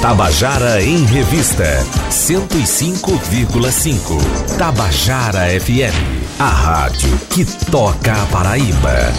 Tabajara em Revista 105,5. Tabajara FM, a rádio que toca a Paraíba.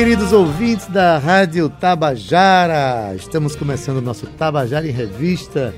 Queridos ouvintes da Rádio Tabajara, estamos começando o nosso Tabajara em Revista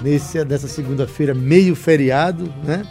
nesse, nessa segunda-feira, meio feriado, né?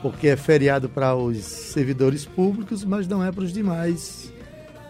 Porque é feriado para os servidores públicos, mas não é para os demais,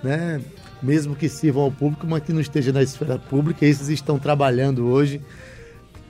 né? Mesmo que sirvam ao público, mas que não esteja na esfera pública, esses estão trabalhando hoje.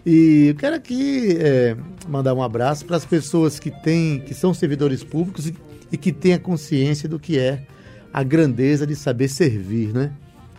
E eu quero aqui é, mandar um abraço para as pessoas que têm, que são servidores públicos e, e que têm a consciência do que é a grandeza de saber servir, né?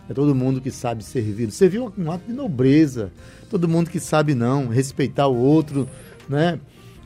É todo mundo que sabe servir. Servir é um ato de nobreza. Todo mundo que sabe não, respeitar o outro, né?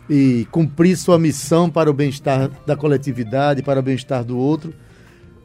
E cumprir sua missão para o bem-estar da coletividade, para o bem-estar do outro.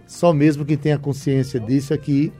Só mesmo quem tem a consciência disso aqui.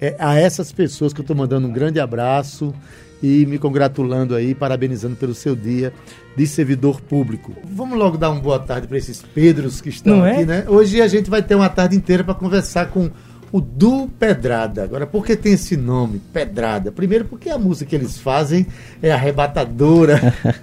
É a essas pessoas que eu estou mandando um grande abraço e me congratulando aí, parabenizando pelo seu dia de servidor público. Vamos logo dar uma boa tarde para esses Pedros que estão Não aqui, é? né? Hoje a gente vai ter uma tarde inteira para conversar com o Du Pedrada. Agora, por que tem esse nome, Pedrada? Primeiro, porque a música que eles fazem é arrebatadora,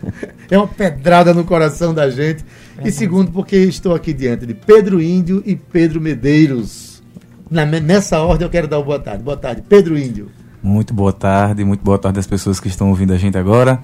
é uma pedrada no coração da gente. E segundo, porque estou aqui diante de Pedro Índio e Pedro Medeiros. Na- nessa ordem eu quero dar uma boa tarde. Boa tarde, Pedro Índio. Muito boa tarde, muito boa tarde às pessoas que estão ouvindo a gente agora.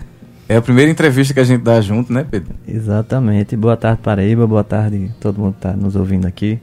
É a primeira entrevista que a gente dá junto, né, Pedro? Exatamente. Boa tarde, Paraíba. Boa tarde todo mundo que está nos ouvindo aqui.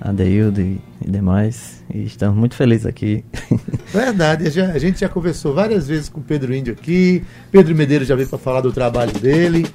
Adeildo e, e demais. E estamos muito felizes aqui. Verdade, a já- a gente já conversou várias vezes com o Pedro Índio aqui. Pedro Medeiros já veio para falar do trabalho dele.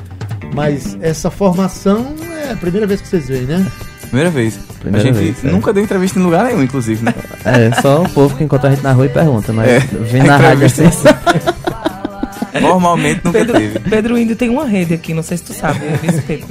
Mas essa formação é a primeira vez que vocês veem, né? Primeira vez. Primeira a gente vez, é. nunca deu entrevista em lugar nenhum, inclusive, né? É, só o povo que encontra a gente na rua e pergunta, mas É, vem na rádio assim. entrevista- Normalmente nunca Pedro, teve. Pedro Índio tem uma rede aqui, não sei se tu sabe.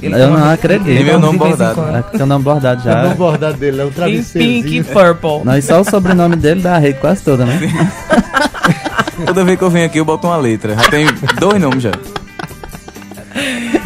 Ele, Eu não acredito. Tem meu nome bordado. É, Tem o nome bordado Já. já. Não bordado dele, é um Em travesseiro. pink e purple. Não, e só o sobrenome dele dá a rede quase toda, né? Toda vez que eu venho aqui eu boto uma letra. Já tem dois nomes já.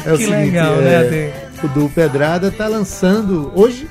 É o que seguinte, legal, é, né? O Du Pedrada tá lançando hoje.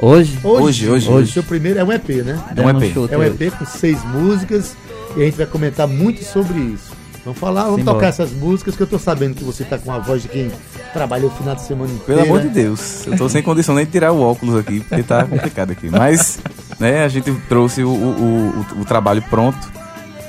Hoje, Hoje, hoje, o seu primeiro é um EP, né? É um EP. É um hoje. EP com seis músicas e a gente vai comentar muito sobre isso. Vamos falar, vamos Simbora. tocar essas músicas que eu tô sabendo que você tá com a voz de quem trabalhou o final de semana inteiro. Pelo amor de Deus. Eu tô sem condição nem de tirar o óculos aqui, porque tá complicado aqui. Mas, né, a gente trouxe o, o, o, o trabalho pronto.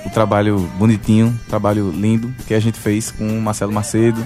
O trabalho bonitinho, o trabalho lindo, que a gente fez com o Marcelo Macedo,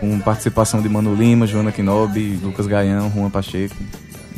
com participação de Mano Lima, Joana Quinobi, Lucas Gaião, Juan Pacheco.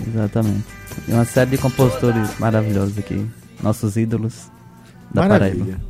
Exatamente. E uma série de compositores maravilhosos aqui. Nossos ídolos da Paraíba. Maravilha.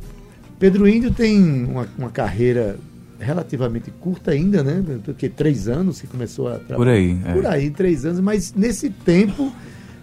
Pedro Índio tem uma, uma carreira relativamente curta ainda, né? Porque três anos que começou a trabalhar. Por aí. é. Por aí, três anos, mas nesse tempo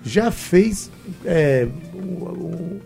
já fez. é, o- o-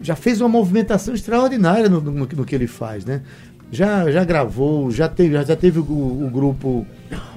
já fez uma movimentação extraordinária no, no- no que ele faz, né? Já, já gravou, já teve, já teve o, o grupo.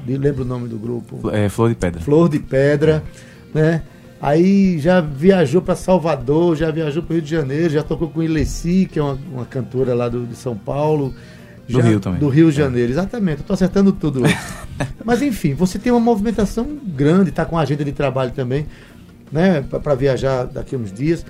Lembra o nome do grupo? É, Flor de Pedra. Flor de Pedra, né? Aí já viajou para Salvador, já viajou para Rio de Janeiro, já tocou com Ilessi, que é uma, uma cantora lá do, de São Paulo. Do já- Rio também. Do Rio de Janeiro, exatamente. Eu tô acertando tudo. Mas enfim, você tem uma movimentação grande, tá com agenda de trabalho também, né? Para viajar daqui a uns dias.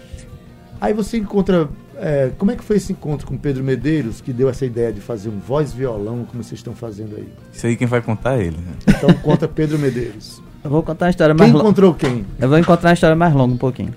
Aí você encontra. É, como é que foi esse encontro com Pedro Medeiros, que deu essa ideia de fazer um voz-violão, como vocês estão fazendo aí? Isso aí quem vai contar é ele. né? Então conta Pedro Medeiros. Eu vou contar uma história Quem mais longa. encontrou quem? Eu vou encontrar uma história mais longa um pouquinho.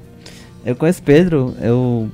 Eu conheço Pedro, eu.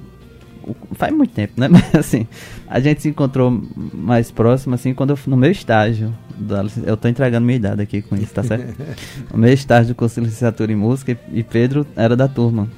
Faz muito tempo, né? Mas assim, a gente se encontrou mais próximo, assim, quando eu fui no meu estágio. da Eu tô entregando minha idade aqui com isso, tá certo? o meu estágio do curso de licenciatura em música e Pedro era da turma,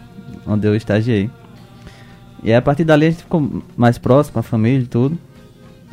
onde eu estagiei. E aí, a partir dali a gente ficou mais próximo, a família e tudo.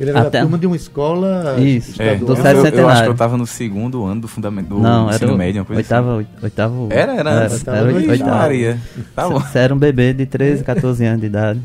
Ele era Até- da turma de uma escola Isso, É, do estadual. Sério eu, eu acho Centenário. que eu tava no segundo ano do fundamento do Não, era ensino o médio, uma coisa oitava, assim. oitavo. Era, era. Era, era Oitava, oitavo. Ixi, Maria. Tá bom. Você era um bebê de 13, 14 anos de idade.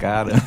Cara.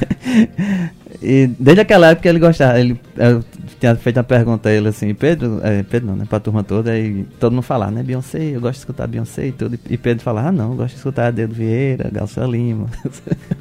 E desde aquela época ele gostava, ele eu, tinha feito uma pergunta a ele assim, Pedro, é, Pedro não, né? Pra turma toda, e todo mundo falar, né? Beyoncé, eu gosto de escutar Beyoncé e tudo. E Pedro falar, ah não, eu gosto de escutar Dedo Vieira, Galcia Lima.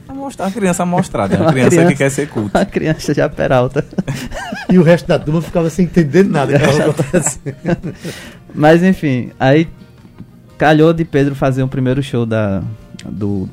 Uma criança amostrada, uma, Uma criança, criança. que quer ser culta. a criança já peralta. E o resto da turma ficava sem entender nada que estava acontecendo. Mas enfim, aí calhou de Pedro fazer um primeiro show da, do,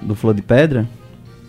do Flor de Pedra.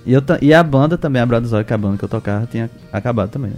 E, eu, e a banda também, a Braduzói, que é a banda que eu tocava, tinha acabado também. né?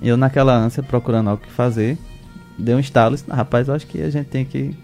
E eu naquela ânsia, procurando algo que fazer, dei um estalo e disse, "Ah, rapaz, eu acho que a gente tem que,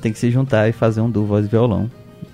tem que se juntar e fazer um duo voz e violão.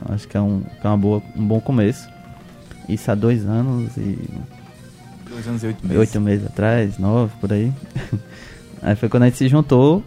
Acho que é, um, que é uma boa, um bom começo. Isso há dois anos e Dois anos e oito meses. oito meses atrás, nove, por aí. aí foi quando a gente se juntou,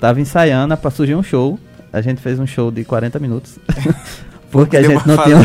tava ensaiando, pra surgir um show. A gente fez um show de 40 minutos. porque a gente não tinha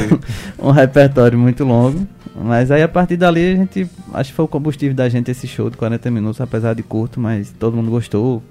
um, um repertório muito longo. Mas aí a partir dali a gente. Acho que foi o combustível da gente esse show de 40 minutos, apesar de curto, mas todo mundo gostou.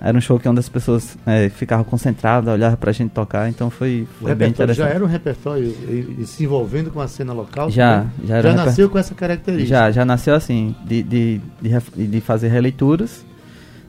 Era um show que onde as pessoas é, ficavam concentradas, olhavam pra gente tocar, então foi, foi bem repertório já interessante. era um repertório e, e se envolvendo com a cena local? Já, já era Já um nasceu com essa característica. Já, já nasceu assim, de, de, de, de fazer releituras,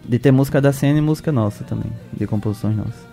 de ter música da cena e música nossa também, de composições nossas.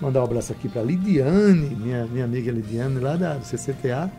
Mandar um abraço aqui para Lidiane, minha, minha amiga Lidiane, lá da CCTA.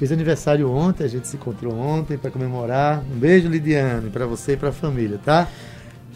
Fez aniversário ontem, a gente se encontrou ontem para comemorar. Um beijo, Lidiane, para você e para a família, tá?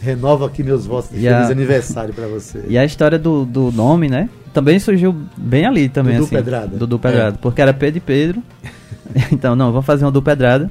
Renovo aqui meus votos de E a- feliz aniversário para você. E a história do, do nome, né? Também surgiu bem ali também, Dudu assim. Pedrada. Dudu Pedrada. Porque era Pedro e Pedro. então, não, vamos fazer um Dudu Pedrada.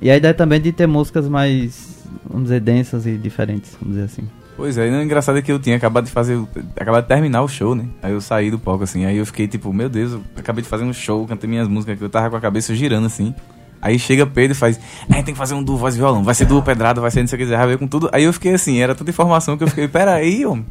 E a ideia também de ter músicas mais, vamos dizer, densas e diferentes, vamos dizer assim. Pois é, e o engraçado é que eu tinha acabado de fazer, acabado de terminar o show, né? Aí eu saí do palco assim, aí eu fiquei tipo, meu Deus, eu acabei de fazer um show, cantei minhas músicas que eu tava com a cabeça girando assim. Aí chega Pedro e faz, a gente tem que fazer um duo voz e violão, vai ser duo pedrada, vai ser não sei o que, já veio com tudo. Aí eu fiquei assim, era tanta informação que eu fiquei, pera aí, homem.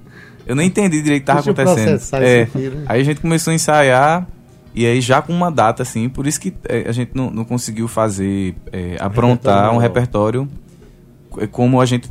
Eu não entendi direito o que tava Deixa acontecendo. É, aqui, né? aí a gente começou a ensaiar e aí já com uma data assim, por isso que é, a gente não, não conseguiu fazer, é, aprontar um repertório repertório é, como a gente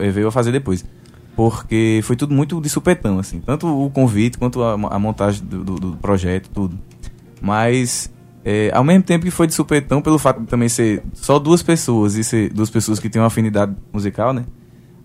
é, veio a fazer depois. Porque foi tudo muito de supetão, assim. Tanto o convite quanto a, a montagem do, do- do projeto, tudo. Mas, é, ao mesmo tempo que foi de supetão, pelo fato de também ser só duas pessoas e ser duas pessoas que têm uma afinidade musical, né?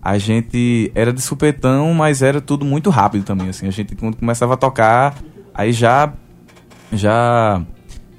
A gente era de supetão, mas era tudo muito rápido também, assim. A gente, quando começava a tocar, aí já. Já.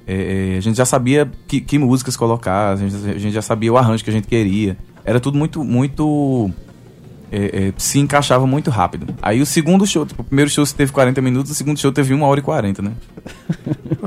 é, é, a gente já sabia que, que músicas colocar, a gente, a gente já sabia o arranjo que a gente queria. Era tudo muito, muito. É, é, se encaixava muito rápido. Aí o segundo show, tipo, o primeiro show teve 40 minutos, o segundo show teve 1 hora e 40, né?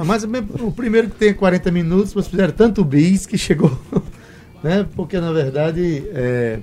Mas o primeiro que tem 40 minutos, vocês fizeram tanto bis que chegou. né? Porque na verdade, é,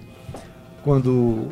quando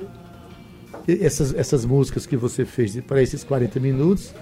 essas, essas músicas que você fez para esses 40 minutos,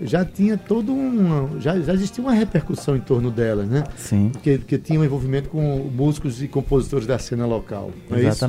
já tinha todo um. Já, já existia uma repercussão em torno delas, né? Sim, Porque, porque tinha um envolvimento com músicos e compositores da cena local. É isso?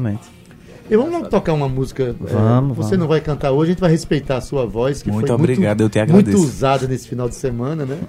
E vamos logo tocar uma música. é, Vamos, você vamos. não vai cantar hoje, a gente vai respeitar a sua voz, que Muito foi obrigado, eu te muito agradeço. usada nesse final de semana, né?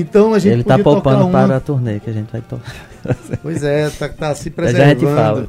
Então a gente Ele tá tocar poupando uma... para a turnê que a gente vai tocar. Pois é, tá, tá se Já já a gente preservando. fala.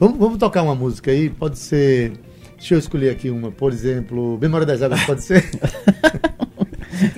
Vamos, vamos tocar uma música aí, pode ser. Deixa eu escolher aqui uma, por exemplo, Memória das Águas, pode ser?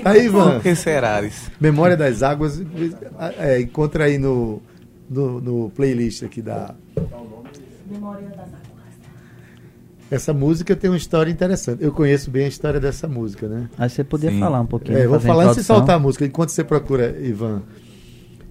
aí, Ivan, que Serares? Memória das Águas, é, encontra aí no, no, no playlist aqui da. Essa música tem uma história interessante. Eu conheço bem a história dessa música, né? Que você podia Sim. falar um pouquinho. É, vou falar antes de soltar a música, enquanto você procura, Ivan.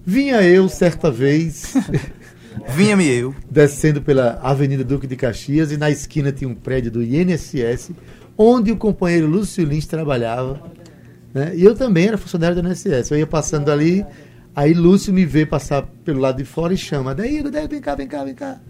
Vinha eu certa vez Vinha-me eu. descendo pela Avenida Duque de Caxias e na esquina tinha um prédio do INSS, onde o companheiro Lúcio Lins trabalhava. né? E eu também era funcionário do INSS. Eu ia passando ali, aí Lúcio me vê passar pelo lado de fora e chama: Daí, daí, vem cá, vem cá, vem cá.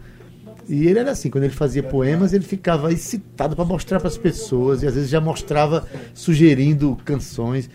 E ele era assim, quando ele fazia poemas, ele ficava excitado para mostrar para as pessoas, e às vezes já mostrava sugerindo canções.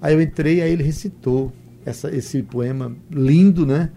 Aí eu entrei, aí ele recitou essa, esse poema lindo, né?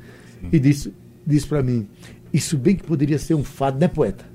E disse, disse para mim: Isso bem que poderia ser um fado, né, poeta?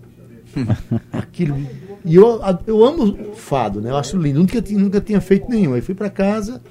Aquilo. E eu, eu amo fado, né? Eu acho lindo. Nunca, nunca tinha feito nenhum. Aí fui para casa,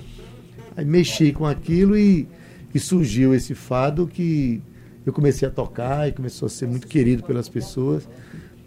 aí mexi com aquilo e, e surgiu esse fado que eu comecei a tocar e começou a ser muito querido pelas pessoas.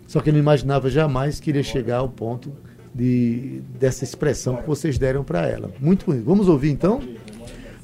Só que eu não imaginava jamais que iria chegar ao ponto de, dessa expressão que vocês deram para ela. Muito bonito. Vamos ouvir então?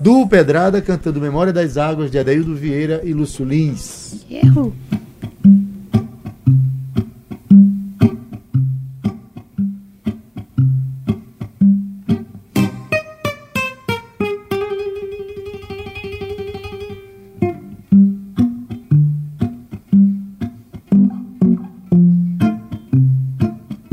Du Pedrada cantando Memória das Águas de Adaildo Vieira e Lúcio Lins. Erro.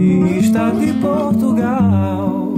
Vista de Portugal.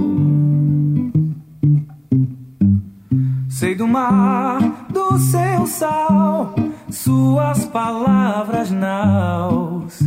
Sei do mar, do seu sal, suas palavras naus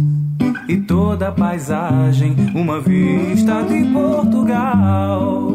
e toda a paisagem, uma vista de Portugal.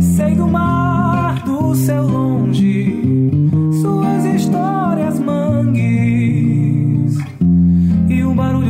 Sei do mar, do céu longe, suas histórias mangues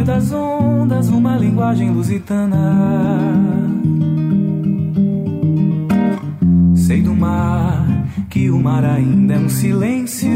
das ondas, uma linguagem lusitana. Sei do mar, que o mar ainda é um silêncio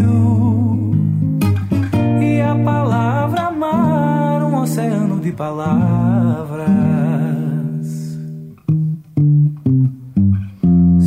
e a palavra mar, um oceano de palavras.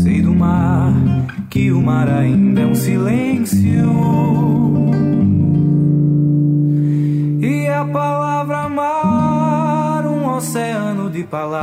Sei do mar que o mar ainda é um silêncio. E a palavra oceano de palavras.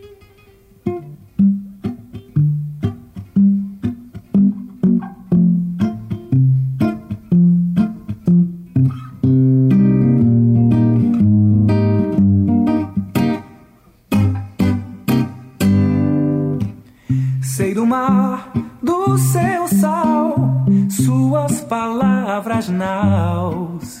Mar, do seu sal, suas palavras naus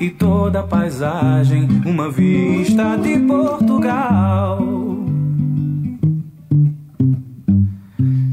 e toda a paisagem, uma vista de Portugal.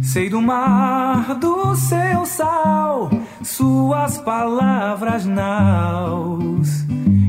Sei do mar, do seu sal, suas palavras naus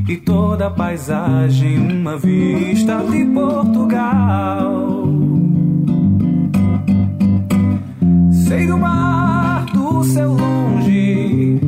e toda a paisagem, uma vista de Portugal. Sei do mar, do céu longe,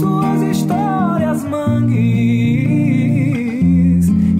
suas histórias mangues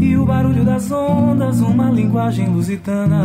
e o barulho das ondas, uma linguagem lusitana.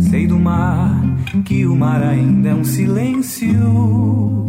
Sei do mar, que o mar ainda é um silêncio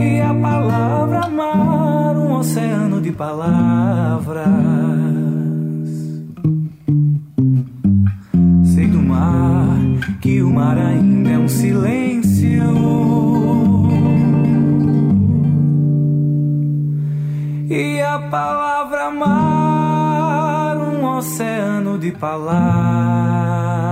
e a palavra mar, um oceano de palavras. Um silêncio. E a palavra mar, um oceano de palavras.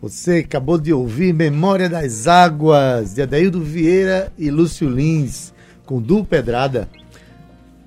Você acabou de ouvir Memória das Águas, de Adaildo Vieira e Lúcio Lins, com Du Pedrada.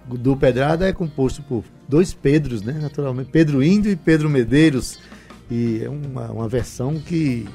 O Du Pedrada é composto por dois Pedros, né? Naturalmente, Pedro Índio e Pedro Medeiros. E é uma, uma versão que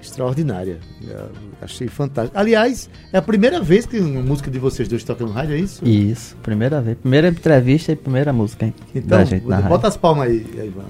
extraordinária. Eu achei fantástico. Aliás, é a primeira vez que uma música de vocês dois toca no rádio, é isso? Isso, primeira vez. Primeira entrevista e primeira música, hein? Então, da gente na bota rádio. as palmas aí, Ivan.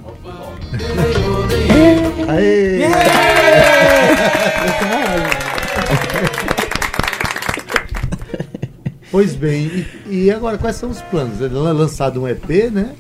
Aê! Pois bem, e, e agora quais são os planos? Ele é lançado um EP, né?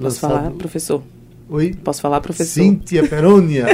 Posso falar, professor? Oi? Posso falar, professor? Cíntia Perônia.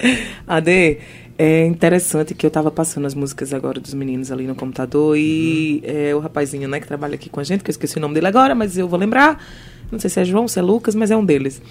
Ade, é interessante que eu tava passando as músicas agora dos meninos ali no computador e é, o rapazinho, né, que trabalha aqui com a gente, que eu esqueci o nome dele agora, mas eu vou lembrar. Não sei se é João, se é Lucas, mas é um deles.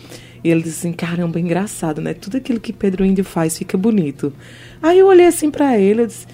E ele disse assim: caramba, engraçado, né? Tudo aquilo que Pedro Índio faz fica bonito. Aí eu olhei assim pra ele, eu disse: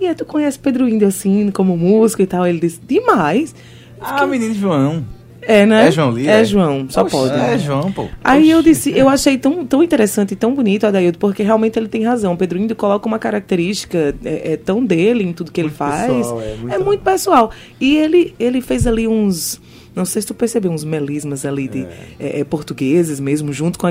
e aí, tu conhece Pedro Índio assim, como músico e tal? Ele disse: demais. Ah, menino João. É, né? É João Lira? É João, só pode. É João, pô. Aí eu disse, eu achei tão, tão interessante e tão bonito, Adaildo, porque realmente ele tem razão. Pedro Índio coloca uma característica é, é tão dele em tudo que ele Muito faz. pessoal, é, é, muito- muito... pessoal. E ele, ele fez ali uns. Não sei se tu percebeu, uns melismas ali de é, é, portugueses mesmo, junto com a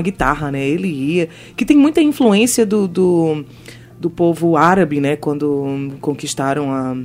guitarra, né? Ele ia. Que tem muita influência do, do, do povo árabe, né? Quando conquistaram a,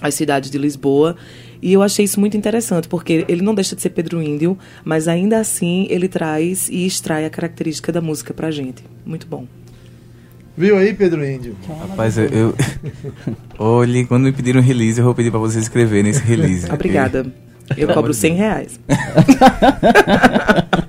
as cidades de Lisboa. E eu achei isso muito interessante, porque ele não deixa de ser Pedro Índio, mas ainda assim ele traz e extrai a característica da música pra gente. Muito bom. Viu aí, Pedro Índio? Rapaz, eu, eu- Olhe, quando me pediram release, eu vou pedir pra você escrever nesse release. Obrigada. Eu cobro 100 reais.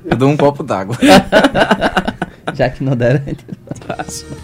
Eu dou um copo d'água. Já que não deram.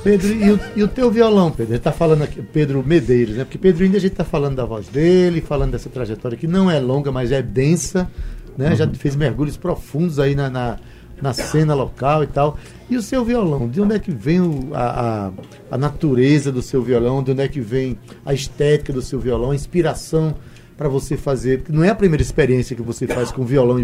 Pedro, e o, e o teu violão, Pedro? Ele tá falando aqui, Pedro Medeiros, né? Porque Pedro Índio a gente tá falando da voz dele, falando dessa trajetória que não é longa, mas é densa, né? Já fez mergulhos profundos aí na, na, na cena local e tal. E o seu violão? De onde é que vem o- a, a, a natureza do seu violão? De onde é que vem a estética do seu violão? A inspiração para você fazer? Porque não é a primeira experiência que você faz com violão e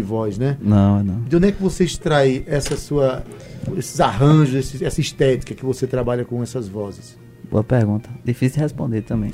voz, né? Não, não. De onde é que você extrai essa sua, esses arranjos, essa estética que você trabalha com essas vozes? Boa pergunta. Difícil de responder também.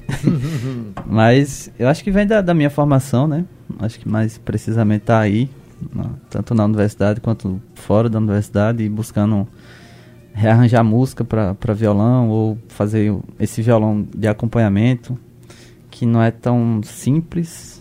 Mas eu acho que vem da, da minha formação, né? Acho que mais precisamente tá aí, tanto na universidade quanto fora da universidade, e buscando rearranjar música para violão ou fazer esse violão de acompanhamento, que não é tão simples.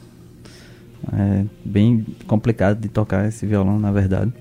É bem complicado de tocar esse violão, na verdade.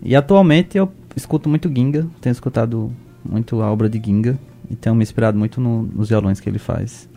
E atualmente eu escuto muito Ginga, tenho escutado muito a obra de Ginga e tenho me inspirado muito no- nos violões que ele faz.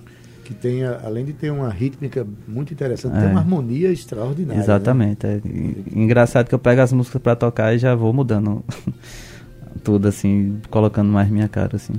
Que tem, além de ter uma rítmica muito interessante, É. tem uma harmonia extraordinária. né? Exatamente. É, e- engraçado que eu pego as músicas pra tocar e já vou mudando tudo assim, colocando mais minha cara assim.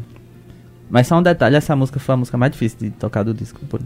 Mas só um detalhe, essa música foi a música mais difícil de tocar do disco. por-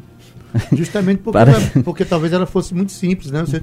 Justamente porque, Para- ela- porque talvez ela fosse muito simples, né? Você,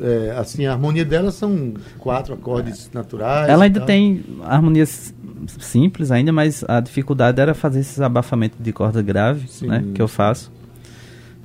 é, assim, a harmonia dela são quatro acordes naturais. Ela ainda tal. tem harmonias simples ainda, mas a dificuldade era fazer esses abafamentos de corda grave, Sim. né, que eu faço.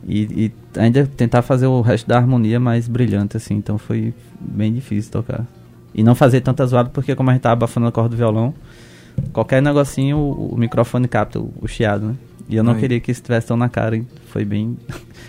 E, e ainda tentar fazer o resto da harmonia mais brilhante assim, então foi bem difícil tocar. E não fazer tantas zoadas porque como a gente tá abafando a corda do violão, qualquer negocinho o, o microfone capta o, o chiado, né? E eu não Aí. queria que estivesse tão na cara, e foi bem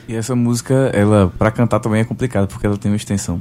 E essa música, ela, pra cantar também é complicado, porque ela tem uma extensão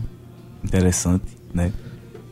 interessante, né?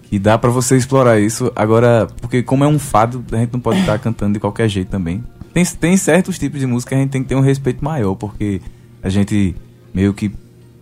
Que dá pra você explorar isso. Agora, porque como é um fado, a gente não pode estar cantando de qualquer jeito também. Tem, tem certos tipos de música que a gente tem que ter um respeito maior, porque a gente meio que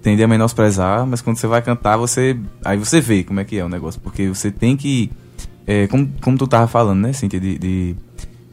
tende a menosprezar, mas quando você vai cantar, você. Aí você vê como é que é o negócio. Porque você tem que. É, como, como tu tava falando, né, Cíntia, de, de,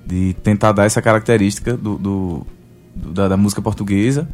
de tentar dar essa característica do, do- do- da, da música portuguesa.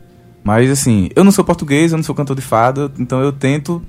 Mas assim, eu não sou português, eu não sou cantor de fada, então eu tento.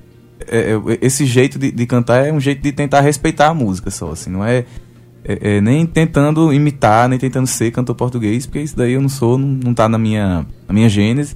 é, é, esse jeito de, de cantar é um jeito de tentar respeitar a música só, assim, não é, é- é nem tentando imitar, nem tentando ser cantor português, porque isso daí eu não sou, não, não tá na minha, na minha gênese.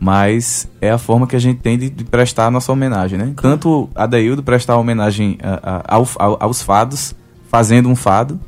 Mas é a forma que a gente tem de, de prestar a nossa homenagem, né? Tanto a Daildo prestar homenagem a- a- ao- ao- aos fados, fazendo um fado,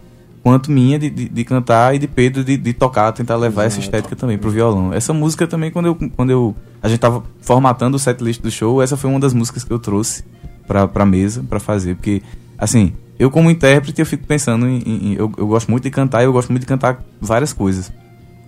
quanto minha de, de, de cantar e de Pedro de, de tocar, tentar levar essa estética também pro violão. Essa música também, quando eu, quando eu a gente tava formatando o setlist do show, essa foi uma das músicas que eu trouxe pra, pra mesa pra fazer, porque, assim, eu como intérprete, eu fico pensando em... em- em- eu, eu gosto muito de cantar e eu gosto muito de cantar várias coisas.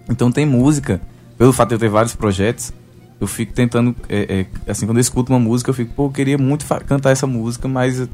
Então tem música, pelo fato de eu ter vários projetos, eu fico tentando, é, é, assim, quando eu escuto uma música, eu fico, pô, eu queria muito cantar essa música, mas eu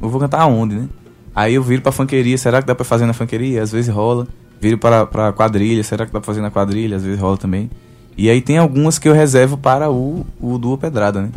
vou cantar aonde, né? Aí eu viro pra funkeria, será que dá pra fazer na funkeria? Às vezes rola. Viro para pra quadrilha, será que dá pra fazer na quadrilha? Às vezes rola também. E aí tem algumas que eu reservo para o, o Duo Pedrada, né?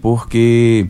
Porque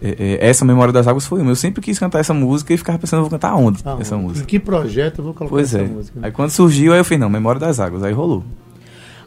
é, é, essa Memória das Águas foi uma. Eu sempre quis cantar essa música e ficava pensando, eu vou cantar aonde Ah, essa Em música? que projeto eu vou colocar Pois essa é. música? Aí quando surgiu, aí eu falei, não, Memória das Águas. Aí rolou.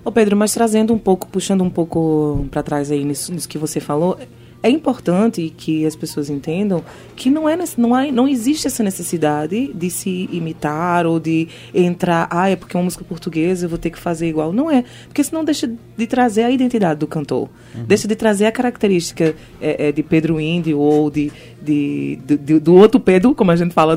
Ô Pedro, mas trazendo um pouco, puxando um pouco para trás aí nisso, nisso que você falou, é importante que as pessoas entendam que não é não, há, não existe essa necessidade de se imitar ou de entrar, ah, é porque é uma música portuguesa, eu vou ter que fazer igual. Não é, porque senão deixa de trazer a identidade do cantor, deixa de trazer a característica é, é, de Pedro Índio ou de, de, do- do, do outro Pedro, como a gente fala,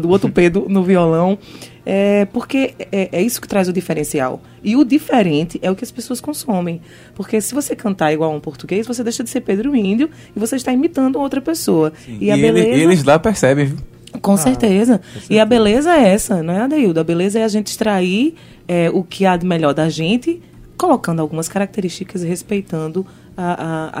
do outro Pedro no violão. É, porque é, é isso que traz o diferencial. E o diferente é o que as pessoas consomem. Porque se você cantar igual a um português, você deixa de ser Pedro Índio e você está imitando outra pessoa. E, a ele- beleza. eles lá percebem, viu? Com certeza. E a beleza é essa, não é, Adeildo? A beleza é a gente extrair é, o que há de melhor da gente, colocando algumas características e respeitando a, a-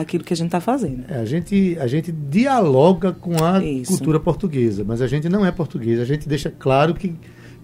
aquilo que a gente está fazendo. É, a, gente, a gente dialoga com a Isso. cultura portuguesa, mas a gente não é português. A gente deixa claro que,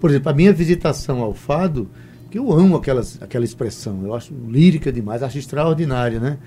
por exemplo, a minha visitação ao fado, que eu amo aquelas, aquela expressão, eu acho lírica demais, acho extraordinária, né?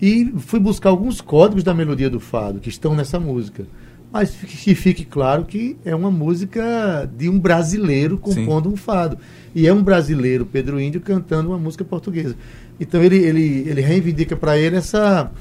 E fui buscar alguns códigos da melodia do fado que estão nessa música. mas que fique claro que é uma música de um brasileiro compondo um fado. E é um brasileiro, Pedro Índio, cantando uma música portuguesa. Então ele, ele, ele reivindica para ele essa,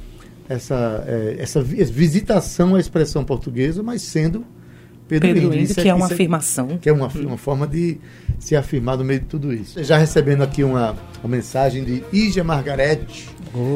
essa, é, essa vi- visitação à expressão portuguesa, mas sendo Pedro, Pedro Índio. É- que é uma isso afirmação. que é uma, uma forma de se afirmar no meio de tudo isso. Já recebendo aqui uma, uma mensagem de Ígia Margarete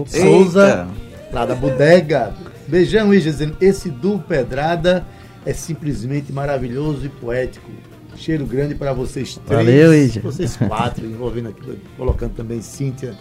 Souza, lá da bodega. Beijão, Ígia, dizendo: esse duo Pedrada é simplesmente maravilhoso e poético. Cheiro grande para vocês três. Valeu, Ígia. Vocês quatro, envolvendo aqui, colocando também Cíntia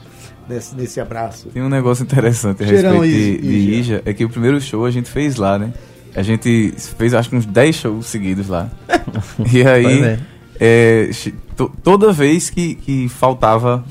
nesse, nesse abraço. Tem um negócio interessante a Cheirão, respeito de, Ija. de Ija, é que o primeiro show a gente fez lá, né? A gente fez acho que uns 10 shows seguidos lá. e aí, é. é, toda vez que, que faltava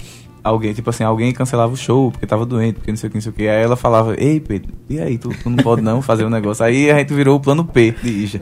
alguém, tipo assim, alguém cancelava o show porque tava doente, porque não sei o que, não sei o que. Aí ela falava, ei Pedro, e aí, tu, tu não pode não fazer o negócio. Aí a gente virou o plano P de Ija.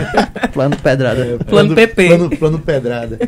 Plano pedrada. É, Plano PP. Plano, plano pedrada.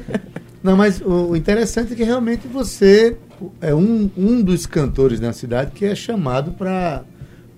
Não, mas o, o interessante é que realmente você é um, um dos cantores na cidade que é chamado para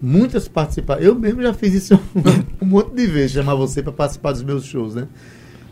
muitas participações. Eu mesmo já fiz isso um, monte de vezes, chamar você para participar dos meus shows, né?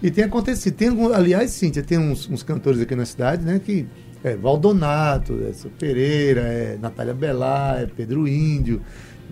E tem acontecido. Tem aliás, Cíntia, tem uns, uns cantores aqui na cidade, né? Que é Valdonato, é Seu Pereira, é Natália Bellar, é Pedro Índio,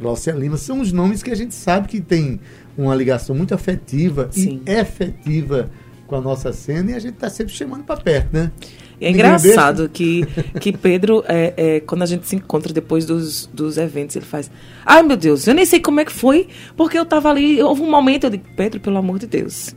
Glaucia Lima. São os nomes que a gente sabe que tem uma ligação muito afetiva Sim. e efetiva com a nossa cena e a gente está sempre chamando para perto, né? E é Ninguém engraçado que, que Pedro, é, é, quando a gente se encontra depois dos, dos eventos, ele faz. Ai, meu Deus, eu nem sei como é que foi, porque eu tava ali, houve um momento, eu digo, Pedro, pelo amor de Deus.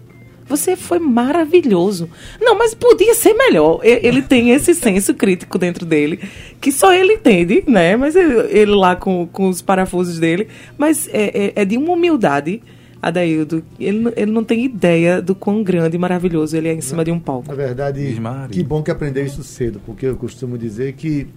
Você foi maravilhoso. Não, mas podia ser melhor. Ele tem esse senso crítico dentro dele, que só ele entende, né? Mas ele, ele lá com, com os parafusos dele. Mas é, é, é de uma humildade, Adaildo. Ele, não- ele não tem ideia do quão grande e maravilhoso ele é em cima de um palco. Na verdade, Diz Maria. que bom que aprendeu isso cedo, porque eu costumo dizer que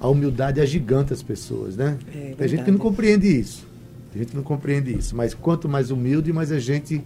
a humildade agiganta as pessoas, né? É Tem gente que não compreende isso. Tem gente que não compreende isso. Mas quanto mais humilde, mais a gente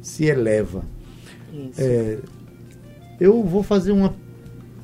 se eleva. Isso. É, eu vou fazer uma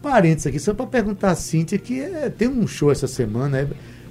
parênteses aqui, só para perguntar a Cíntia, que é, tem um show essa semana. É,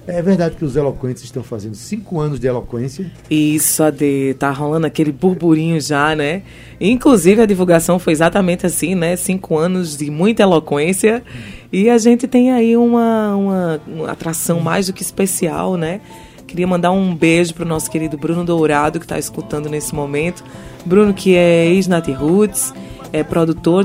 é verdade que os eloquentes estão fazendo cinco anos de eloquência. Isso, Ade, tá rolando aquele burburinho já, né? Inclusive, a divulgação foi exatamente assim, né? Cinco anos de muita eloquência. E a gente tem aí uma, uma, uma atração mais do que especial, né? Queria mandar um beijo pro nosso querido Bruno Dourado, que está escutando nesse momento. Bruno, que é ex-Nat Roots, é produtor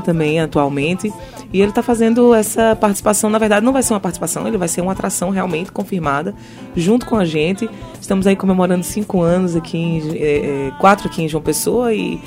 também atualmente. E ele está fazendo essa participação, na verdade não vai ser uma participação, ele vai ser uma atração realmente confirmada, junto com a gente. Estamos aí comemorando cinco anos aqui, em, é, é, quatro aqui em João Pessoa e,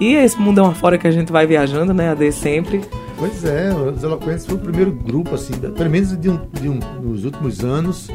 e esse mundão afora que a gente vai viajando, né, AD sempre. Pois é, os Eloquentes foi o primeiro grupo, assim, pelo menos de um, de um- nos últimos anos,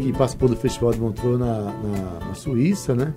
que participou do Festival de Montreux na, na, na Suíça, né?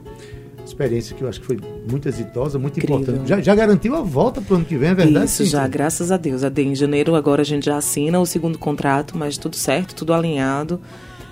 Experiência que eu acho que foi muito exitosa, muito Incrível. importante. Já, já garantiu a volta para o ano que vem, é verdade? Isso já, Cíntia? graças a Deus. Em janeiro agora a gente já assina o segundo contrato, mas tudo certo, tudo alinhado.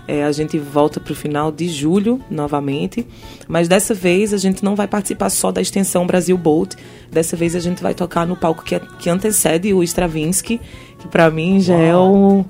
É, a gente volta para o final de julho novamente, mas dessa vez a gente não vai participar só da extensão Brasil Bolt. Dessa vez a gente vai tocar no palco que, que antecede o Stravinsky, que para mim já é o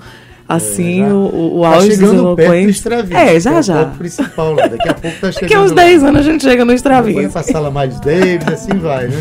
assim É, já- o, o Tá auge dos chegando perto do. É, que já o já. palco principal lá. Daqui a pouco tá chegando Daqui a uns lá. 10 anos a gente chega no Vai Stravinsky. pra sala Miles Davis, assim vai, né?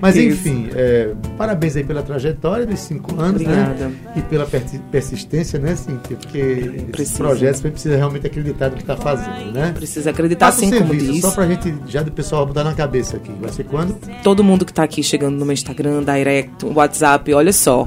Mas Isso. enfim, é, parabéns aí pela trajetória dos cinco anos, Obrigada. né? E pela persi- persistência, né, Cíntia? Porque Precisa. projetos você precisa realmente acreditar no que está fazendo, né? Precisa acreditar Passa o assim como serviço, diz. Só pra gente, já do pessoal botar na cabeça aqui. Vai ser quando? todo mundo que tá aqui chegando no meu Instagram, Direct, WhatsApp, olha só.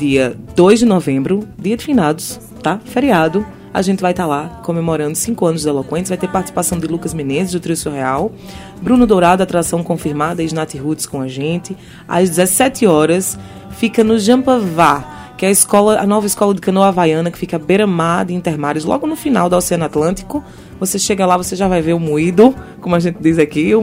Dia 2 de novembro, dia de finados, tá? Feriado. A gente vai estar lá comemorando cinco anos de Eloquentes. Vai ter participação de Lucas Menezes, do Trio Surreal. Bruno Dourado, atração confirmada, Snat Roots com a gente. Às 17 horas, fica no Jampavá, que é a, escola, a nova escola de canoa havaiana, que fica à beira-mar de Intermares, logo no final do Oceano Atlântico. Você chega lá, você já vai ver o moído, como a gente diz aqui, o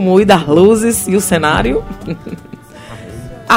moído, as luzes e o cenário.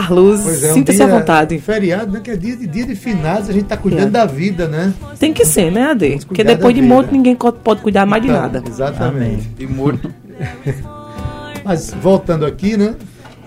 Luzes, um sinta-se à vontade. Feriado, né? Que é dia de, dia de finados, a gente tá cuidando É. da vida, né? Tem que ser, né, Ade? Porque depois de morto ninguém pode cuidar mais de Tá, nada. Exatamente. E morto. Mas voltando aqui, né?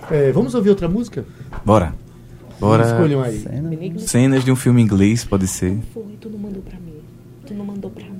é, vamos ouvir outra música? Bora. Bora. Escolham aí. Cena. Cenas de um filme inglês, pode ser. Foi, tu não mandou pra mim. Tu não mandou pra mim.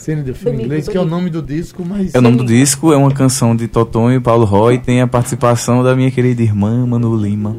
Cena de filme inglês, que é o nome do disco, mas. É o nome do disco, é uma canção de Totonho e Paulo Roy, tem a participação da minha querida irmã Manu Lima.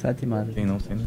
Sete mares. Quem não tem? né?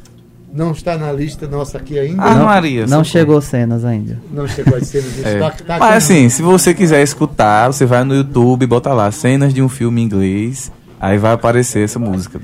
Não está na lista nossa aqui ainda. Ah, não, Maria, Não chegou cenas ainda. Não chegou as cenas de É. Tá Mas assim, se você quiser escutar, você vai no YouTube, bota lá cenas de um filme em inglês, aí vai aparecer essa música.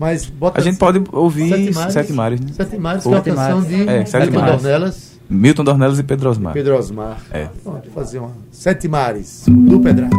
Mas bota A gente pode ouvir Sete Mares. Sete Mares, né? Sete Mares, que é uma canção de É, Sete Mares. Dornelas, Milton Dornelas e Pedro Osmar. Pedro Osmar. É. Pronto, fazer uma. Sete Mares, do Pedrada.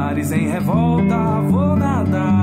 Mares em revolta, vou nadar.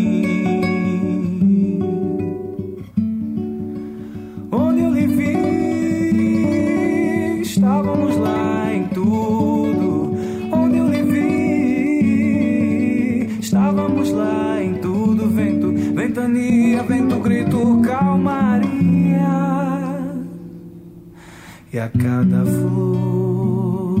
E a cada flor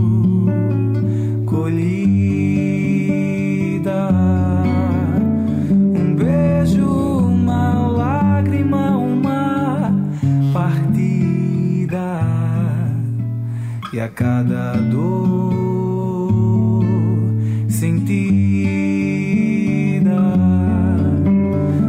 colhida, um beijo, uma lágrima, uma partida. E a cada dor sentida,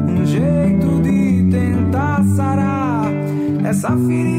um jeito de tentar sarar essa ferida.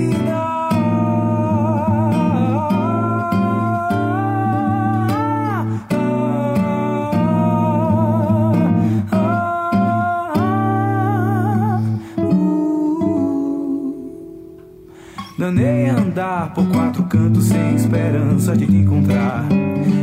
Danei andar por quatro cantos sem esperança de te encontrar.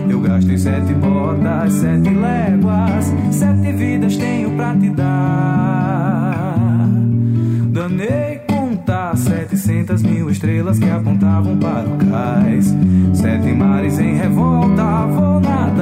Eu gastei sete botas, sete léguas, sete vidas tenho pra te dar. Danei contar setecentas mil estrelas que apontavam para o cais. Sete mares em revolta, vou nadar.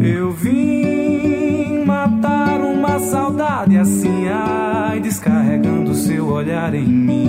Eu vim matar uma saudade assim, seu olhar em mim.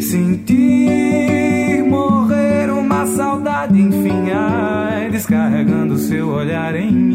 Sentir morrer uma saudade, enfim, ai, descarregando seu olhar em mim.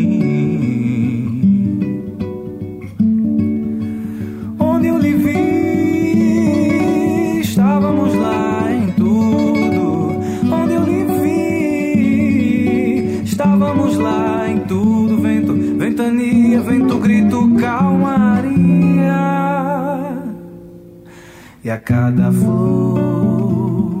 E a cada flor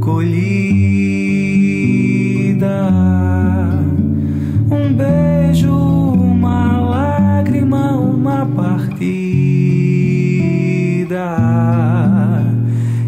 colhida, um beijo, uma lágrima, uma partida.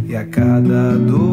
E a cada dor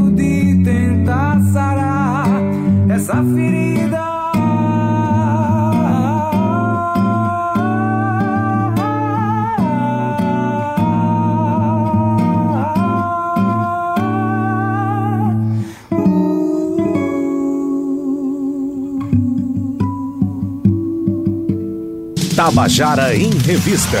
Tabajara em Revista.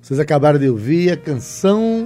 Vocês acabaram de ouvir a canção.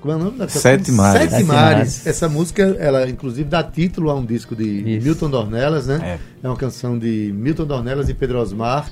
Como é o nome da canção? Sete Mares. Sete, Sete Mares. Mares. Essa música, ela inclusive dá título a um disco de Isso. Milton Dornelas, né? É. uma canção de Milton Dornelas e Pedro Osmar,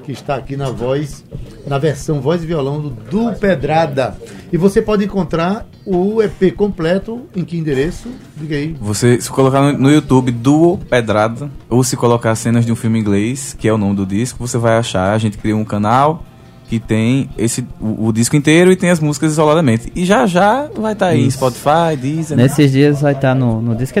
que está aqui na voz, na versão voz e violão do Du Pedrada. E você pode encontrar o EP completo em que endereço? Diga aí. Você, se colocar no, no YouTube Duo Pedrada, ou se colocar cenas de um filme inglês, que é o nome do disco, você vai achar. A gente criou um canal que tem esse o, o disco inteiro e tem as músicas isoladamente. E já já vai estar aí em Spotify, Deezer. né? Nesses dias vai estar no, no disco, que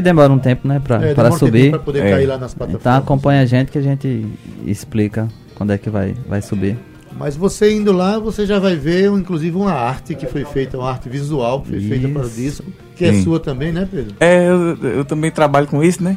demora um tempo, né, pra, É, um tempinho subir. Pra poder É. cair lá nas plataformas. Então acompanha a gente que a gente explica quando é que vai, vai subir. Mas você indo lá, você já vai ver, inclusive, uma arte que foi feita, uma arte visual que foi feita para o Isso. disco, que é Sim. sua também, né, Pedro? É, eu, eu também trabalho com isso, né?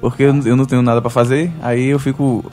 Porque eu, não- eu não tenho nada pra fazer, aí eu fico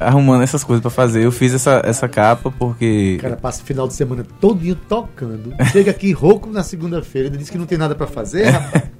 arrumando essas coisas pra fazer. Eu fiz essa, essa capa porque. O cara passa o final de semana todinho tocando. Chega aqui rouco na segunda-feira, diz que não tem nada para fazer, rapaz.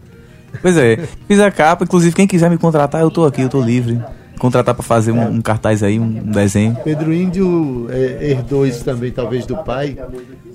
Pois é, fiz a capa, inclusive quem quiser me contratar, eu tô aqui, eu tô livre. Contratar pra fazer um, um cartaz aí, um, um desenho. Pedro Índio é, herdou isso também, talvez, do pai,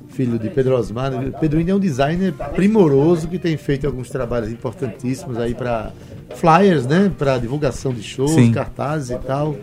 filho de Pedro Osmar. né? Pedro Índio é um designer primoroso que tem feito alguns trabalhos importantíssimos aí para flyers, né? Para divulgação de shows, Sim. cartazes e tal.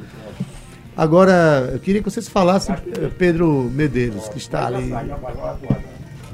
Agora, eu queria que vocês falassem, eh, Pedro Medeiros, que está ali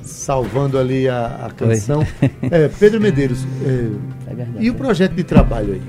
salvando ali a, a canção. É, Pedro Medeiros, é, É e o projeto de trabalho aí?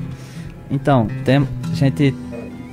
Então, tem, a gente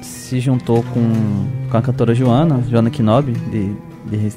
se juntou com, com a cantora Joana, Joana Kinobi, de, de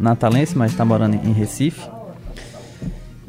natalense, mas está morando em Recife.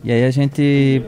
E aí a gente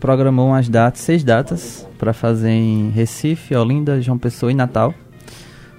programou umas datas, seis datas, para fazer em Recife, Olinda, João Pessoa e Natal,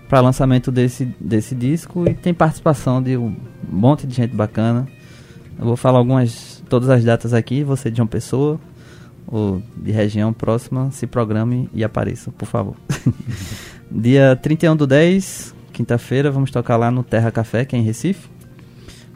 para lançamento desse, desse disco. E tem participação de um monte de gente bacana. Eu vou falar algumas, todas as datas aqui, você de João Pessoa, ou de região próxima, se programe e apareça, por favor. Dia 31 do 10, quinta-feira, vamos tocar lá no Terra Café, que é em Recife.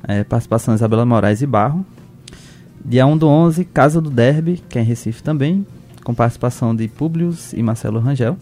É, participação Isabela Moraes e Barro. Dia 1 do 11, Casa do Derby, que é em Recife também, com participação de Publius e Marcelo Rangel.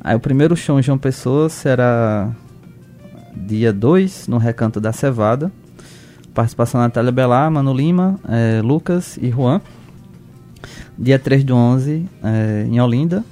Aí o primeiro show em João Pessoa será dia 2, no Recanto da Cevada. Participação Natália Belar, Mano Lima, eh, Lucas e Juan. Dia 3 do 11, eh, em Olinda.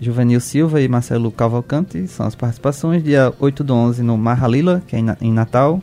Juvenil Silva e Marcelo Cavalcante são as participações. Dia 8 do 11 no Marralila, que é em Natal.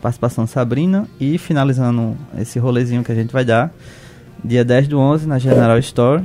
Participação Sabrina. E finalizando esse rolezinho que a gente vai dar. Dia 10 do 11 na General Store.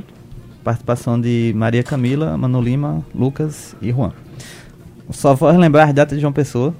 Participação de Maria Camila, Mano Lima, Lucas e Juan. Só vou lembrar as datas de João Pessoa.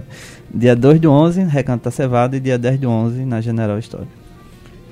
dia 2 do 11, Recanto da Cevada. E dia 10 do 11 na General Store.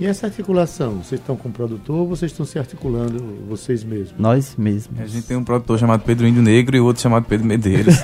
E essa articulação? Vocês estão com o produtor ou vocês estão se articulando vocês mesmos? Nós mesmos. A gente tem um produtor chamado Pedro Índio Negro e outro chamado Pedro Medeiros.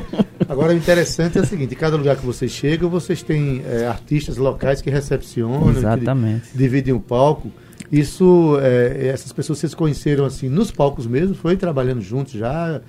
Agora, o interessante é o seguinte: em cada lugar que vocês chegam, vocês têm é, artistas locais que recepcionam, Exatamente. que dividem o palco. Isso, é, essas pessoas vocês conheceram assim nos palcos mesmo? Foi trabalhando juntos já,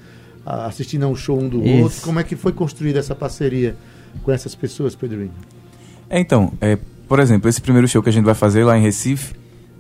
assistindo a um show um do Isso. outro? Como é que foi construída essa parceria com essas pessoas, Pedrinho? É, então, é, por exemplo, esse primeiro show que a gente vai fazer lá em Recife,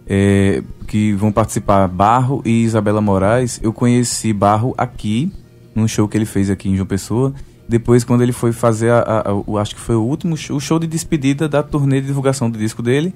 é, que vão participar Barro e Isabela Moraes, eu conheci Barro aqui, num show que ele fez aqui em João Pessoa. Depois, quando ele foi fazer, a, a- a- o, acho que foi o último show, o show de despedida da turnê de divulgação do disco dele,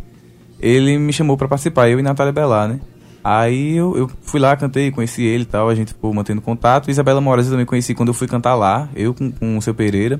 ele me chamou pra participar, eu e Natália Belar, né? Aí eu, eu fui lá, cantei, conheci ele e tal, a gente ficou mantendo contato. Isabela Moraes eu também conheci quando eu fui cantar lá, eu com, com o seu Pereira.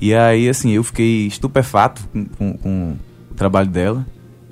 E aí, assim, eu fiquei estupefato com, com, trabalho dela.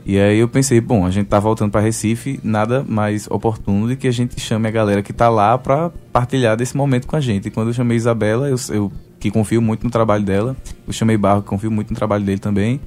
E aí eu pensei, bom, a gente tá voltando pra Recife, nada mais oportuno de que a gente chame a galera que tá lá pra partilhar desse momento com a gente. E quando eu chamei Isabela, eu, eu que confio muito no trabalho dela, eu chamei Barro, que confio muito no trabalho dele também.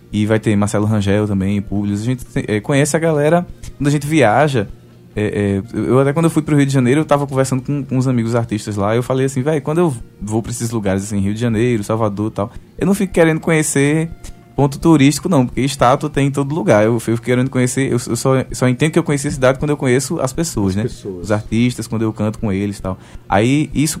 E vai ter Marcelo Rangel também, Publius. A gente eh, conhece a galera quando a gente viaja. é, é, eu até quando eu fui pro Rio de Janeiro, eu tava conversando com, com uns amigos artistas lá. Eu falei assim, velho, quando eu vou pra esses lugares assim, Rio de Janeiro, Salvador e tal, eu não fico querendo conhecer ponto turístico, não, porque estátua tem em todo lugar. Eu fico querendo conhecer, eu, eu só, só entendo que eu conheci a cidade quando eu conheço as pessoas, As né? pessoas. Os artistas, quando eu canto com eles e tal. Aí isso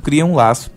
cria um laço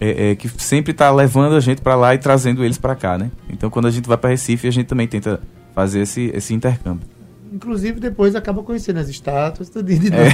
é, é, que sempre tá levando a gente para lá e trazendo eles para cá, né? Então quando a gente vai para Recife, a gente também tenta fazer esse, esse intercâmbio. Inclusive, depois acaba conhecendo as estátuas, tudo de novo.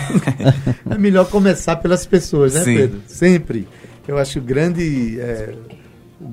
É. melhor começar pelas pessoas, né, Sim. Pedro? Sempre. Eu acho grande, é,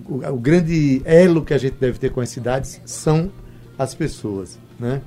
o, o- grande elo que a gente deve ter com as cidades são as pessoas, né?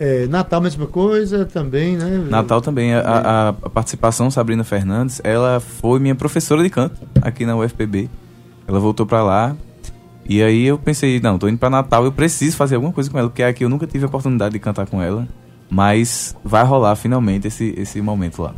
É, Natal, mesma coisa também, né? Natal também, a, a- participação Sabrina Fernandes, ela foi minha professora de canto aqui na UFPB. Ela voltou pra lá. E aí eu pensei, não, tô indo pra Natal, eu preciso fazer alguma coisa com ela, porque aqui eu nunca tive a oportunidade de cantar com ela. Mas vai rolar finalmente esse, esse momento lá.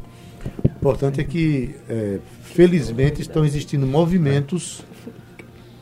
O importante é que, é, felizmente, estão existindo movimentos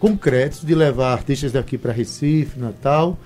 concretos de levar artistas daqui para Recife, Natal,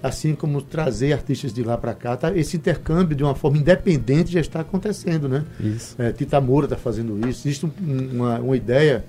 assim como trazer artistas de lá para cá. Tá? Esse intercâmbio, de uma forma independente, já está acontecendo, né? Isso. É, Tita Moura está fazendo isso. Existe um- uma, uma ideia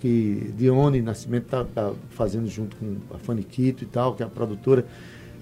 que Dione Nascimento está fazendo junto com a Fanny Quito e tal, que é a produtora,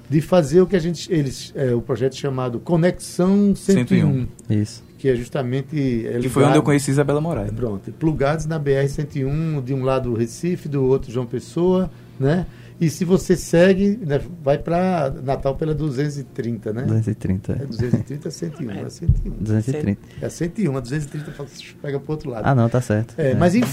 de fazer o que a gente, eles, é, o projeto chamado Conexão 101, 101. Isso. que é justamente... é Que foi onde eu ligado- conheci Isabela Moraes. né? Pronto, plugados na BR-101, de um lado Recife, do outro João Pessoa, né? E se você segue, né, vai para Natal pela 230, né? 230. É 230 a 101, é 101. 230. É 101, a 230 fala, pega pro outro lado. Ah, não, tá certo. É, mas enfim.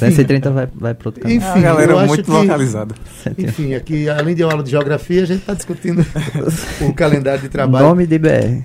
230 vai, vai pro outro canal. Enfim, É uma galera acho muito que- localizada. Enfim, aqui, além de aula de geografia, a gente está discutindo o calendário de trabalho. Nome de BR.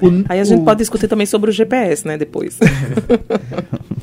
O, Aí a gente o- pode discutir também sobre o GPS, né, depois.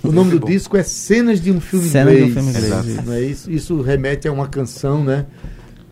O nome do disco é Cenas de um Filme Cenas de um Inglês. Filme Inglês. Não é isso? isso remete a uma canção, né?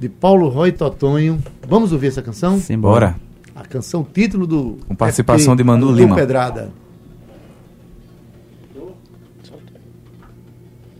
De Paulo Roy Totonho. Vamos ouvir essa canção? Simbora. Bora. A canção título do. Com participação EP de Manu Lima. Pedrada.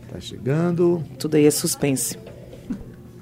Tá chegando. Tudo aí é suspense.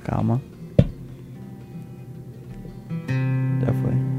Calma. Já foi.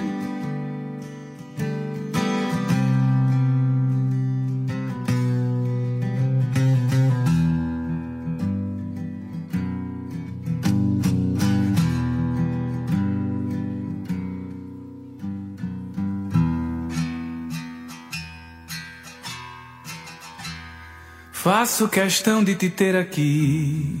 Faço questão de te ter aqui.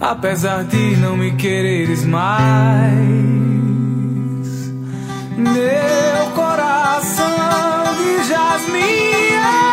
Apesar de não me quereres mais, meu coração de jasmim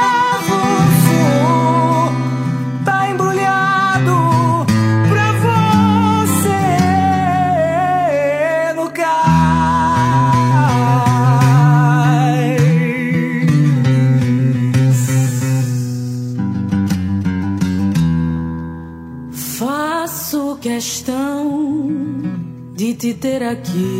ter aqui.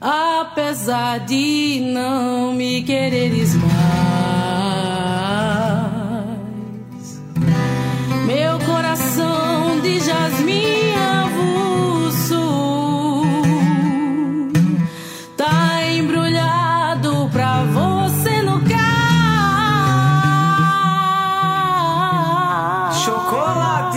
Apesar de não me quereres mais,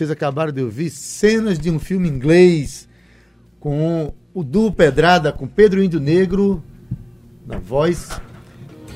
vocês acabaram de ouvir cenas de um filme inglês com o duo Pedrada, com Pedro Índio Negro na voz,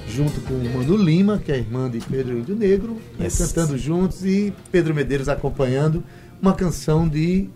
junto com o Manu Lima, que é irmã de Pedro Índio Negro, né, Yes. cantando juntos, e Pedro Medeiros acompanhando uma canção de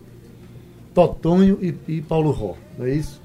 Totonho e, e Paulo Ró, não é isso?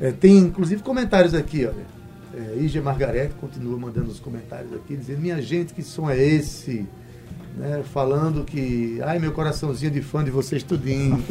É, tem inclusive comentários aqui, olha. É, Margarete continua mandando os comentários aqui, dizendo: Minha gente, que som é esse? Né, falando que, ai, meu coraçãozinho de fã de vocês tudinho.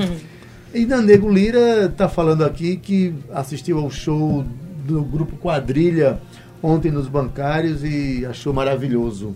e Nanego Lira está falando aqui que assistiu ao show do grupo Quadrilha ontem nos bancários e achou maravilhoso.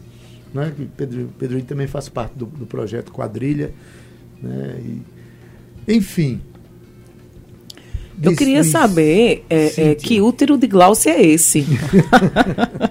Né? Que Pedro, Pedro também faz parte do, do projeto Quadrilha. Né? E, enfim. Eu queria saber é, é, que útero de Glaucia é esse.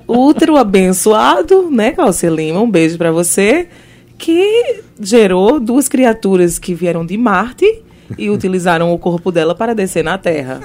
o útero abençoado, né, Glaucia Lima? Um beijo pra você. Que gerou duas criaturas que vieram de Marte e utilizaram o corpo dela para descer na Terra.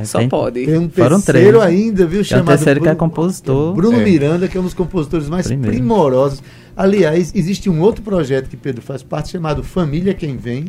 É, Só tem- pode. Tem um Foram terceiro três. ainda, viu? Tem um Chamado terceiro que é Bruno- compositor. Bruno É. Miranda, que é um dos compositores mais Primeiro. primorosos. Aliás, existe um outro projeto que Pedro faz parte, chamado Família Quem Vem,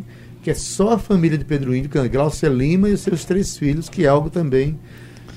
que é só a família de Pedro Índio, é Glaucia Lima e os seus três filhos, que é algo também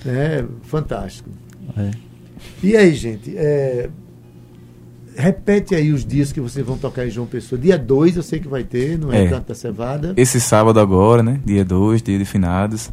né, fantástico. É. E aí, gente, é, repete aí os dias que vocês vão tocar em João Pessoa. Dia 2 eu sei que vai ter, no É. Recanto da Cevada. Esse sábado agora, né? Dia 2, dia de finados.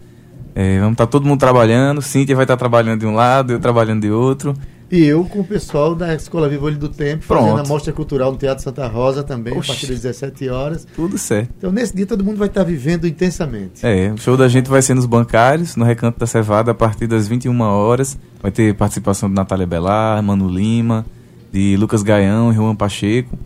É, vamos estar todo mundo trabalhando. Cíntia vai estar trabalhando de um lado, eu trabalhando de outro. E eu com o pessoal da Escola Viva Olho do Tempo, fazendo Pronto. a mostra cultural no Teatro Santa Rosa também, Oxi. a partir das 17 horas. Tudo certo. Então, nesse dia, todo mundo vai estar vivendo intensamente. É, o show da gente vai ser nos bancários, no Recanto da Cevada, a partir das 21 horas. Vai ter participação de Natália Belar, Mano Lima, de Lucas Gaião e Juan Pacheco.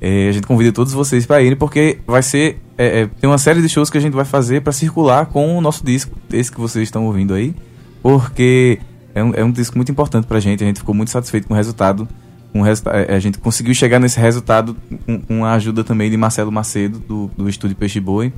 É, a gente convida todos vocês para irem, porque vai ser. é, é, tem uma série de shows que a gente vai fazer para circular com o nosso disco, esse que vocês estão ouvindo aí. Porque é um, é um disco muito importante pra gente, a gente ficou muito satisfeito com o resultado. Com o resulta- é, a gente conseguiu chegar nesse resultado com, com a ajuda também de Marcelo Macedo, do, do estúdio Peixe Boi.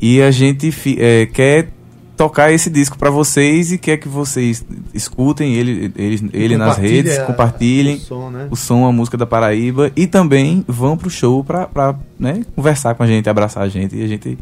E a gente é, quer tocar esse disco pra vocês e quer que vocês escutem ele, ele, ele nas redes, a- compartilhem o som, né? o som, a música da Paraíba e também vão pro show pra, pra né, conversar com a gente, abraçar a gente e a gente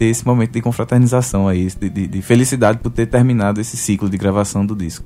ter esse momento de confraternização aí, de, de, de felicidade por ter terminado esse ciclo de gravação do disco.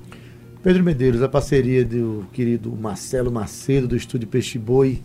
Pedro Medeiros, a parceria do querido Marcelo Macedo, do estúdio Peixe Boi.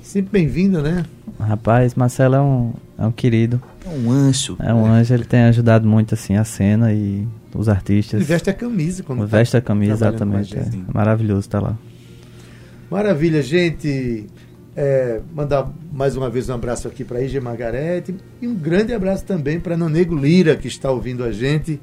Sempre bem-vinda, né? Rapaz, Marcelo é um, é um querido. É um anjo. É um anjo, ele tem ajudado muito assim a cena e os artistas. Ele veste a camisa. Quando tá Veste a camisa, a exatamente. gente. é. Maravilhoso estar lá. Maravilha, gente. É, mandar mais uma vez um abraço aqui para Ige Margarete e um grande abraço também para Nonego Lira, que está ouvindo a gente,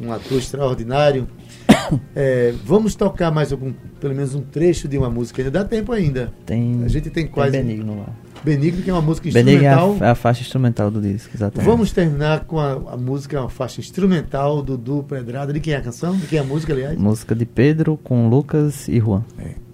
um ator extraordinário. É, vamos tocar mais algum, pelo menos um trecho de uma música, ainda dá tempo ainda. Tem, A gente tem tem quase. Benigno lá. Benigno, que é uma música Benigno é instrumental. a, é a faixa instrumental do disco, exatamente. Vamos terminar com a, a música, uma faixa instrumental do Du Pedrada. De quem é a canção? De quem é a música, aliás? Música de Pedro com Lucas e Juan. É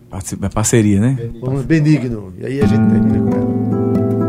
parceria, né? Vamos, Benigno. E aí a gente termina com ela.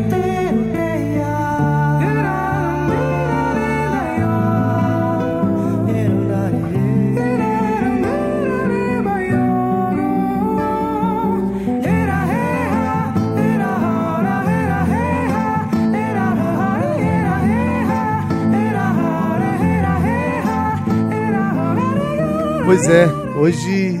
Pois é, hoje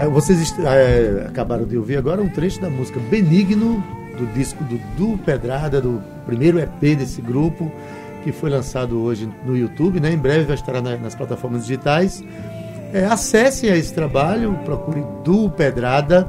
é, vocês é, acabaram de ouvir agora um trecho da música Benigno, do disco do Du Pedrada, do primeiro EP desse grupo, que foi lançado hoje no YouTube, né? em breve vai estar na, nas plataformas digitais. É, acessem esse trabalho, procure Du Pedrada,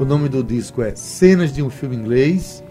o nome do disco é Cenas de um Filme Inglês.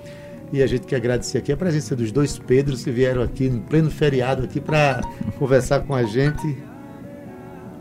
E a gente quer agradecer aqui a presença dos dois Pedros que vieram aqui em pleno feriado aqui para conversar com a gente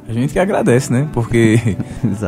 a gente que agradece, né? Porque,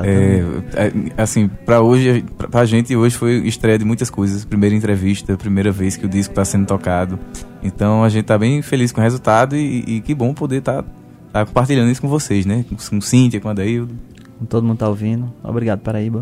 é, é, assim, para hoje, pra, a gente hoje foi estreia de muitas coisas. Primeira entrevista, primeira vez que o disco está sendo tocado. Então a gente tá bem feliz com o resultado e, e que bom poder estar tá, tá compartilhando isso com vocês, né? Com, Cíntia, com a Daildo. Todo mundo tá ouvindo. Obrigado, Paraíba.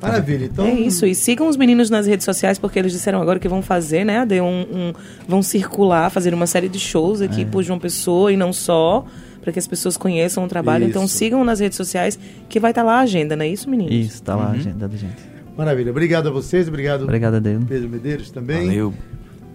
Maravilha, então. É isso, e sigam os meninos nas redes sociais, porque eles disseram agora que vão fazer, né? Um, um vão circular, fazer uma série de shows aqui é. por João Pessoa e não só para que as pessoas conheçam o trabalho. Então, isso. Então sigam nas redes sociais que vai estar tá lá a agenda, não é isso, meninos? Isso, está lá uhum. a agenda da gente. Maravilha. Obrigado a vocês, obrigado. Obrigado a Deus. Pedro Medeiros também. Valeu.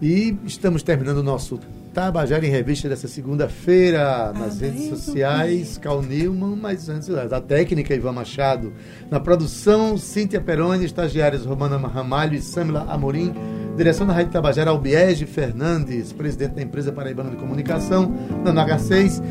E estamos terminando o nosso Tabajara em Revista dessa segunda-feira nas redes sociais, Cal Newman, mas antes da técnica Ivan Machado. Na produção, Cíntia Peroni, estagiários Romana Ramalho e Samila Amorim. Direção da Rádio Tabajara, Albiege Fernandes, presidente da empresa Paraibana de Comunicação, na NH6.